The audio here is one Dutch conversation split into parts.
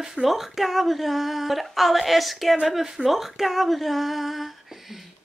mijn vlogcamera. Voor de allereerste keer met mijn vlogcamera.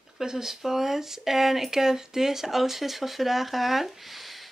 Ik ben zo spannend. En ik heb deze outfit van vandaag aan.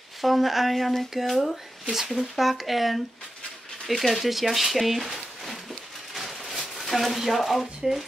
Van de Ariana Go. Dit is broekpak en ik heb dit jasje. En wat is jouw outfit?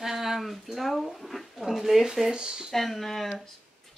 Ehm, blauw Van de leervis. en eh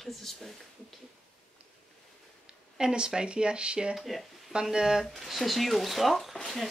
dit is een spijkerbroekje. En een spijkerjasje. Ja. Van de Cecile, toch? Ja.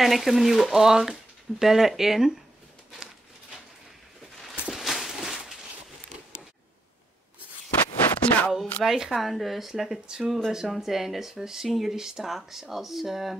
En ik heb mijn nieuwe oorbellen in. Nou, wij gaan dus lekker toeren zometeen. Dus we zien jullie straks als... eh,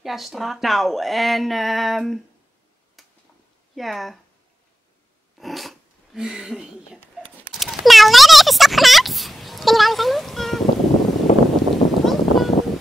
ja, straks. Nou, en... ehm ja... Nou, we hebben even stap gemaakt. Ik weet niet waar we zijn nu. Eh,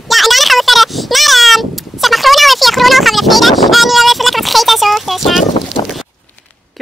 ja, en daarna gaan we verder naar, ehm, zeg maar, Grono. En via Grono gaan we naar Vrede. En nu hebben we even lekker wat gegeten en zo. Dus ja.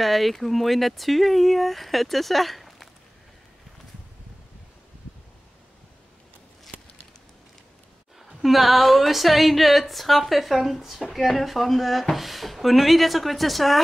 Kijk, hoe mooie natuur hier. Het is echt... Nou, we zijn de trap even aan het verkennen van de... Hoe noem je dit ook weer tussen?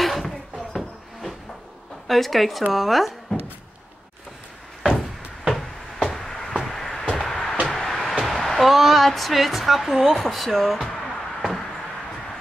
Uitkijktoren. hè? Oh, twee trappen hoog of zo.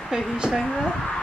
Kijk, hier zijn we.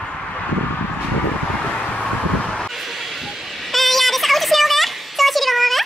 Eh, ja, dit is de autosnelweg. Zoals jullie wel horen.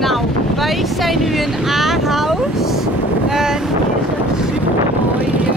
Nou, wij zijn nu in Aarhus. En hier is het super mooi hier.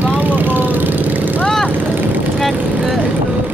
Bouwen ook. Ah, leuk.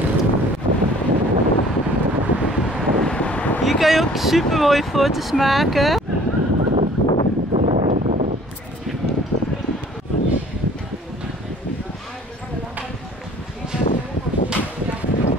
Hier kan je ook super mooie foto's maken.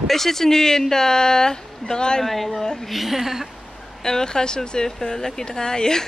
We zitten nu in de draaimolen. En we gaan zo meteen even lekker draaien.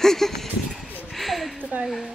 lekker draaien.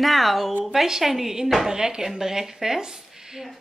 nou, wij zijn nu in de Berek en Berekfest.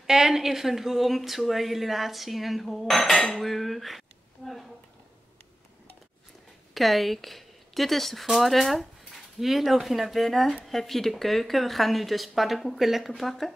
En even een home tour. Jullie laten zien een home tour. Kijk, dit is de voordeur. Hier loop je naar binnen. Heb je de keuken. We gaan nu dus pannenkoeken lekker bakken.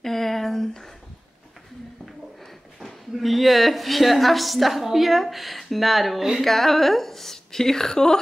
En hier heb je afstapje naar de woonkamer. Spiegel.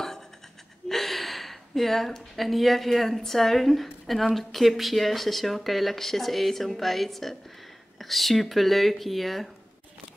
Ja, en hier heb je een tuin. En dan kipjes en zo kan je lekker zitten eten, ontbijten. Echt super leuk hier.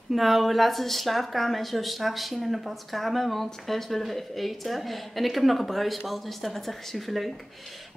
Nou, laten we de slaapkamer en zo straks zien in de badkamer. Want eerst willen we even eten. En ik heb nog een bruisbal, dus dat wordt echt super leuk.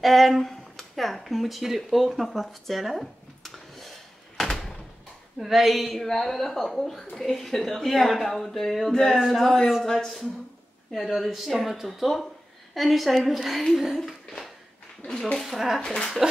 En ja, ik moet jullie ook nog wat vertellen. Wij waren nogal omgegeven. Dat Ja. we nou de hele tijd dat zaten. heel. Ja, dat is stomme tot op. En nu zijn we uiteindelijk. Zo vragen en zo.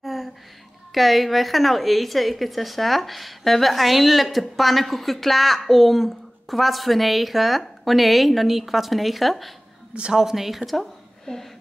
Eh, Kijk, wij gaan nou eten, ik en Tessa. We hebben eindelijk de pannenkoeken klaar om kwart voor negen. Oh nee, nog niet kwart voor negen. Het is half negen toch?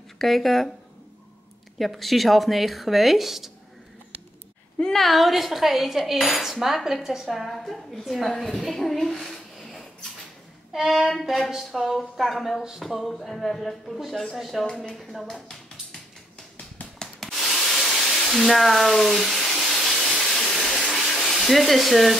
Even kijken. Ja, precies half negen geweest. Nou, dus we gaan eten. Eet smakelijk, Tessa. Eet smakelijk. En we hebben stroop, karamelstroop en we hebben de poedersuiker zelf meegenomen. Nou, dit is het.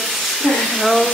Oh,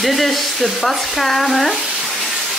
dit is de badkamer.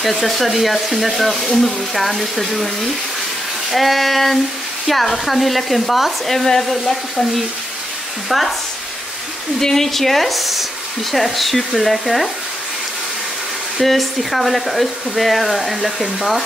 Ja, Tessa die had net wel onderbroek aan, dus dat doen we niet. En ja, we gaan nu lekker in bad. En we hebben lekker van die baddingetjes. Die zijn echt super lekker. Dus die gaan we lekker uitproberen en lekker in bad.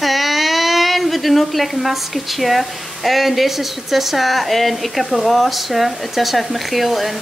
En we doen ook lekker maskertje. En deze is voor Tessa en ik heb een roze. Tessa heeft mijn geel en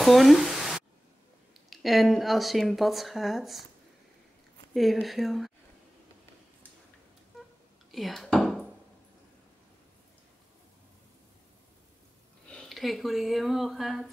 groen. En als hij in bad gaat, evenveel. Ja. Kijk hoe die helemaal gaat.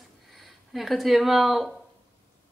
Hij gaat helemaal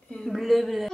Blubber.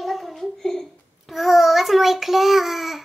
Oh, wat een mooie kleuren.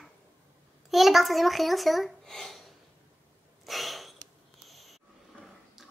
De hele bad was helemaal geel zo.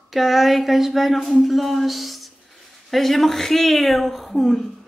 Kijk, hij is bijna ontlast. Hij is helemaal geel, groen.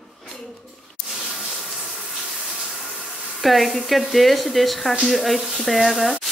Kijk, ik heb deze. Deze ga ik nu uitproberen.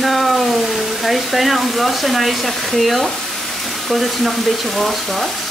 Nou, hij is bijna ontlast en hij is echt geel. Ik hoop dat hij nog een beetje roze was.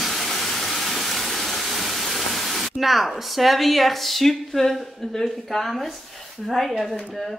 Nou, ze hebben hier echt super leuke kamers. Wij hebben de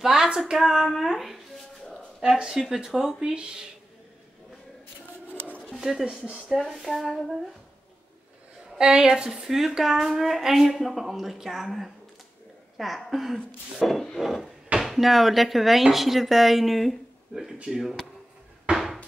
waterkamer. Echt super tropisch. Dit is de sterrenkamer. En je hebt de vuurkamer en je hebt nog een andere kamer. Ja. Nou, lekker wijntje erbij nu. Lekker chill.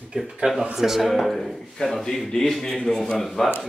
Ik, heb, ik, had nog, eh, ik had nog dvd's meegenomen van het bad.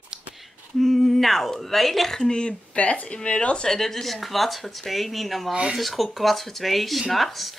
Nou, wij liggen nu in bed inmiddels. En het is kwart voor twee, niet normaal. Het is gewoon kwart voor twee s'nachts.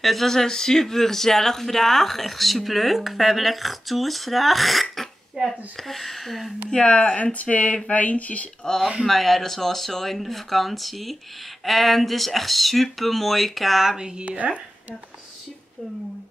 Het was echt super gezellig vandaag. Echt super leuk. We hebben lekker getoerd vandaag. Ja, het is grappig. Ja, en twee wijntjes op. Maar ja, dat was zo in de vakantie. En het is echt super mooie kamer hier. Ja, super mooi.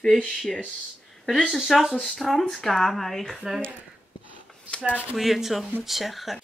Visjes. Het is dus zelfs een strandkamer eigenlijk. Slaap Hoe je het ook moet zeggen.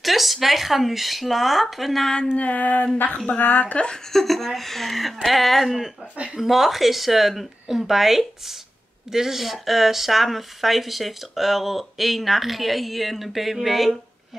Dus wij gaan nu slapen na een eh, nachtbraken. Wij gaan. eh, En morgen is een ontbijt. Dit is Ja. eh, samen 75 euro één nachtje hier in de BMW. Ja.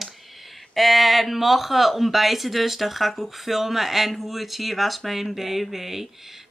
En morgen ontbijten dus. Dan ga ik ook filmen en hoe het hier was bij een BMW.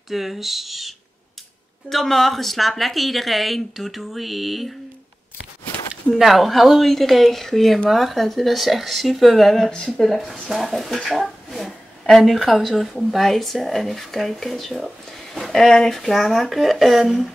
Dus tot morgen. Slaap lekker iedereen. Doei doei. Nou, hallo iedereen. Goedemorgen. Het was echt super. We hebben echt super lekker geslapen. Ja. En nu gaan we zo even ontbijten en even kijken zo. En even klaarmaken. En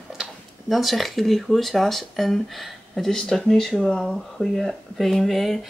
dan zeg ik jullie hoe het was. En het is tot nu toe al een goede BMW.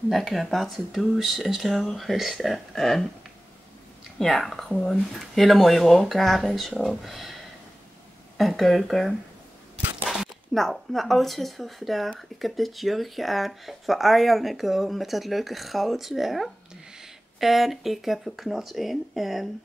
Lekkere bad, douche en zo gisteren. En ja, gewoon hele mooie woonkamer en zo. En keuken. Nou, mijn outfit voor vandaag. Ik heb dit jurkje aan voor Arjan Go met dat leuke goudwerk. En ik heb een knot in. En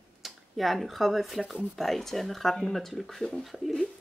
ja, nu gaan we even lekker ontbijten. En dan ga ik nu natuurlijk filmen van jullie.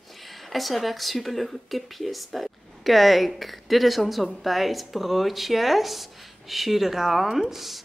En ze hebben echt super leuke kipjes bij. Kijk, dit is ons ontbijt. Broodjes, jus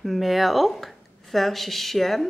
melk, verse jam,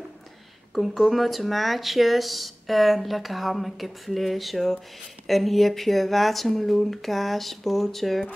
komkommer, tomaatjes en lekker ham en kipfilet zo. En hier heb je watermeloen, kaas, boter,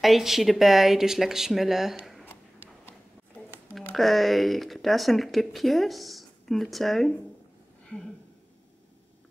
eitje erbij, dus lekker smullen. Kijk, daar zijn de kipjes in de tuin.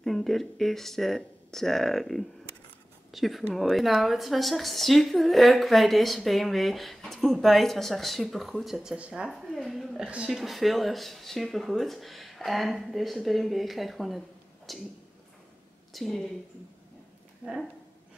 En dit is de tuin. Super mooi. Nou, het was echt super leuk bij deze BMW. Het ontbijt was echt super goed, het Tessa. Echt super veel, is super goed. En deze BMW geeft gewoon een 10. 10. Hè?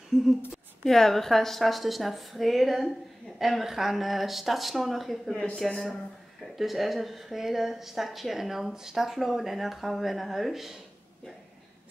Ja, we gaan straks dus naar Vreden. En we gaan eh Stadsloon nog even bekennen. Dus eerst even Vreden, stadje en dan Stadloon en dan gaan we weer naar huis.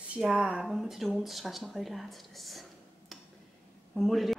Ja. Dus ja, we moeten de hond straks nog uitlaten. Dus mijn moeder die...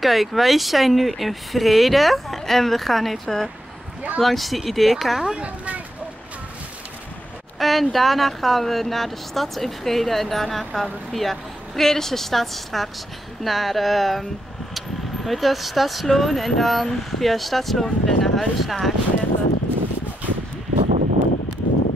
Kijk, wij zijn nu in Vrede en we gaan even langs de IDK. En daarna gaan we naar de stad in Vrede en daarna gaan we via Vredese stad straks naar ehm hoe heet dat, Stadsloon en dan via Stadsloon weer naar huis, naar Haaksbergen.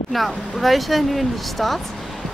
Nou, wij zijn nu in de stad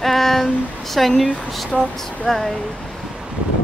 en zijn nu gestopt bij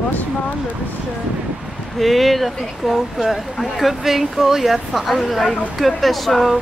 Rosman. Dat is een hele goedkope make-up winkel. Je hebt van allerlei make-up en zo.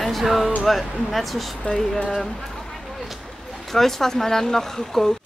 En zo, eh, net zoals bij Kruidvat, maar dan nog goedkoop.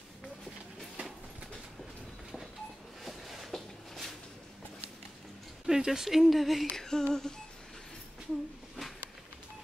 Dit is in de winkel.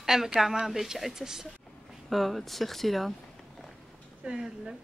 En mijn camera een beetje uittesten. Oh, wat zegt hij dan? Leuk.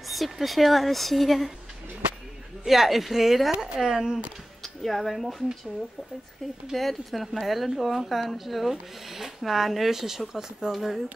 Super veel hebben ze hier. ja, in vrede. En ja, wij mogen niet zo heel veel uitgeven weer. Dat we nog naar Hellendoorn gaan en zo. Maar neus is ook altijd wel leuk.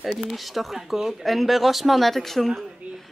En die is toch goedkoop. En bij Rosman had ik zo'n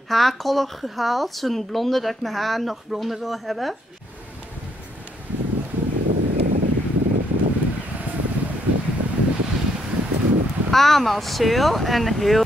haarkolor gehaald. Zo'n blonde, dat ik mijn haar nog blonder wil hebben. Allemaal sale en heel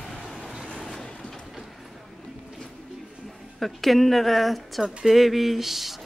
Van kinderen tot baby's,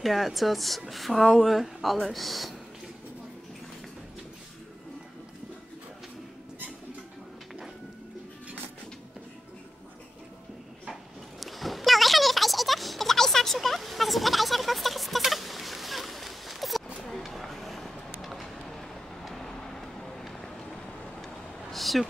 ja, tot vrouwen, alles.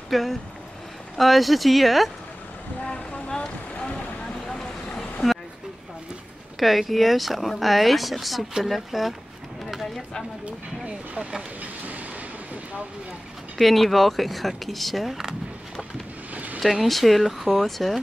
Zoeken. Oh, is het hier? Ja, gewoon wel die andere, Kijk, hier is allemaal ijs. Echt super lekker. Ik weet niet welke ik ga kiezen. Ik denk niet zo'n hele grote.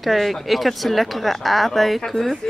Kijk, ik heb de lekkere aardbeienkoek.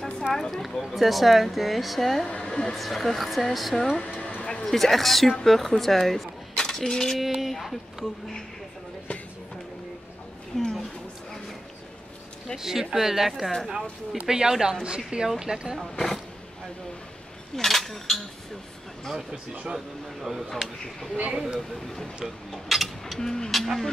Das halte? Tessa deze. Met vruchten en zo. Ziet er echt super goed uit. Even proeven. Mm. Super lekker. Die van jou dan? Is die van jou ook lekker? Ja, lekker. Nou, ik das ist doch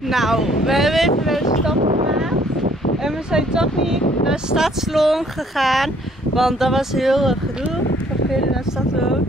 Nou, we hebben even een stap gemaakt. En we zijn toch niet naar Stadsloon gegaan. Want dat was heel erg gedoe. Velen naar Stadsloon.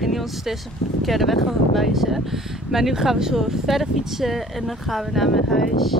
En die ons steeds een verkeerde weg gaan wijzen. Maar nu gaan we zo verder fietsen. En dan gaan we naar mijn huis.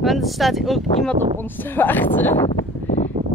Want er staat ook iemand op ons te wachten.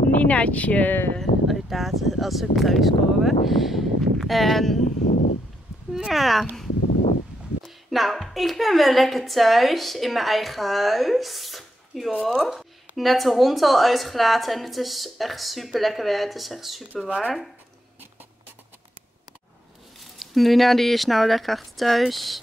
Ninaatje uitlaten als we thuis komen. En ja. Nou, ik ben weer lekker thuis in mijn eigen huis. Ja. Net de hond al uitgelaten en het is echt super lekker weer. Het is echt super warm. Luna die is nou lekker achter thuis.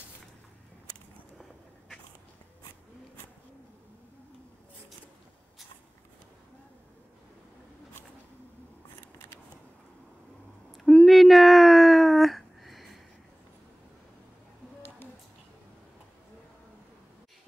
Nina!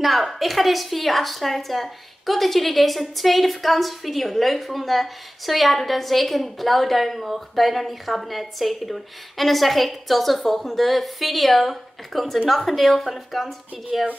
Nou, ik ga deze video afsluiten. Ik hoop dat jullie deze tweede vakantievideo leuk vonden. Zo ja, doe dan zeker een blauwe duim omhoog. Nog niet geabonneerd, zeker doen. En dan zeg ik tot de volgende video. Er komt er nog een deel van de vakantievideo.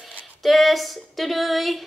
Dus, doei doei!